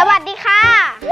สวัสดีค่ะ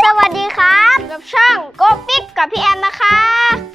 สวัสดีครับกับช่องโกปิ๊กกับพี่แอมนะคะ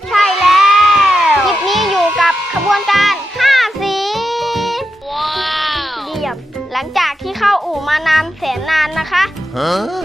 ใช่แล้วคลิปนี้อยู่กับขบวนการ 5 สีว้าวเดียมหลังจากที่เข้าอู่มานานแสนนานนะคะ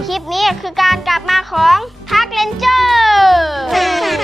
คลิปนี้คือการกลับมาของทักเลนเจอร์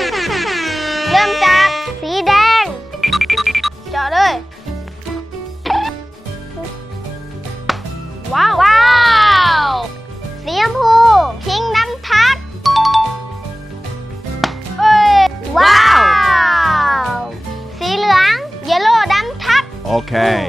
Okay.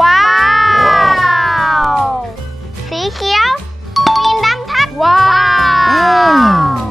ว้าว สีเขียว มีนดำทัดว้าวสี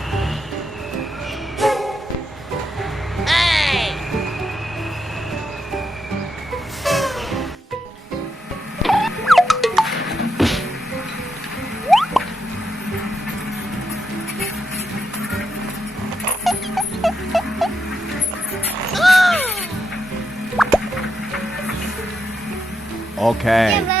Okay.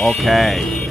Okay.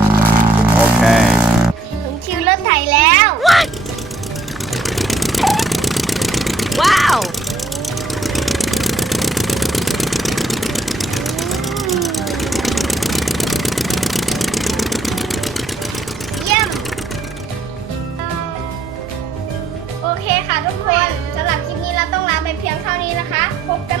เพียงเท่านี้นะคะ พบกัน